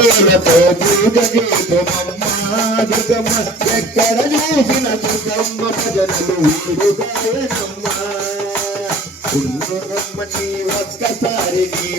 పూలతో పూజ చేతుమమ్మ ఎక్కడ చూసిన దుర్గమ్మ ఒక్కసారి నీ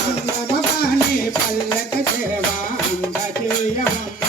అందముగా నీ పల్లకి సేవ అందజేయవమ్మ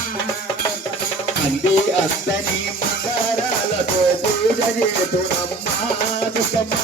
అంది అందని మందారాలతో పూజ చేతునమ్మ దుర్గమ్మ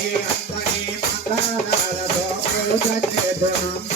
అందని మందారాలతో పూజ చేతునమ్మ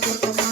దుర్గమ్మ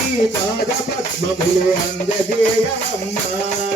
నీ పాద పద్మములనందజేయవమ్మ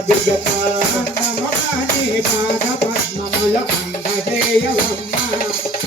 దుర్గమ్మ అందముగా నీ పాద పద్మములు అందజేయవమ్మ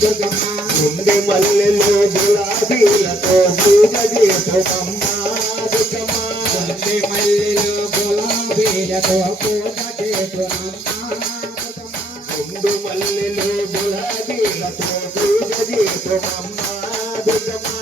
దుర్గమ్మ గుండె మల్లెలు గులాబీలతో పూజ చేతుమమ్మ దుర్గమ్మ. గులాబీలతో పూజ చేస్తున్నాం గుండు మల్లెలు గులాబీలతో పూజ చేతుమమ్మ దుర్గమ్మ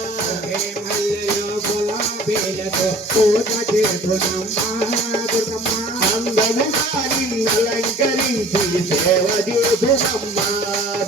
మల్లెలు గులాబీలతో పూజ చేస్తున్నాం సేవ చేతుమమ్మ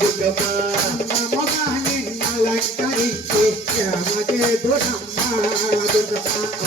దుర్గమ్మ. అందముగా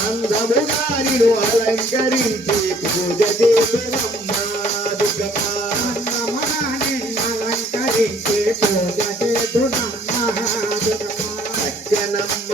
అందముగా నిన్ను అలంకరించి పూజ చేతుమమ్మ దుర్గమ్మ. అందముగా నిన్నలంకరించి పూజ చేతుడమ్మ దుర్గమ్మ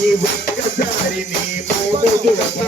నీ ఒక్కసారి నీ దుర్గమ్మ.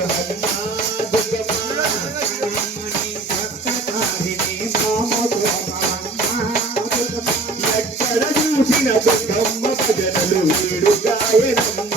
చూసిన దుర్గమ్మ భజనలు వీడుగాయనమ్మ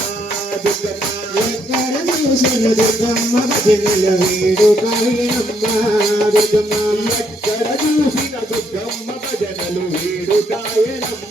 దుర్గమ్మ ఎక్కడ చూసిన దుర్గమ్మ భజనలు వీడు కాయనమ్మ దుర్గమ్మ ఎక్కడ చూసిన దుర్గమ్మ భజనలు వీడుగాయనమ్మ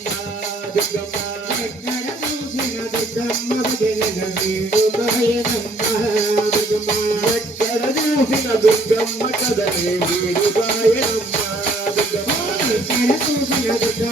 దుర్గమ్మ ఎక్కడ చూసిన దుర్గమ్మ భజనలు వీడు కాయనమ్మ దుర్గమ్మ ఎక్కడ చూసిన దుర్గమ్మ కదలే వీడుగాయనమ్మ దుర్గమ్మ ఎక్కడ చూసిన దుర్గమ్మ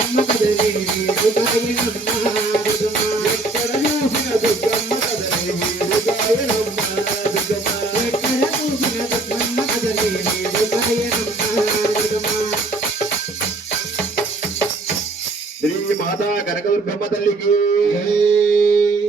మాతా కనకదుర్గమ్మ తల్లికి.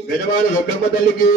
గజవాడ దుర్గమ్మ తల్లికి.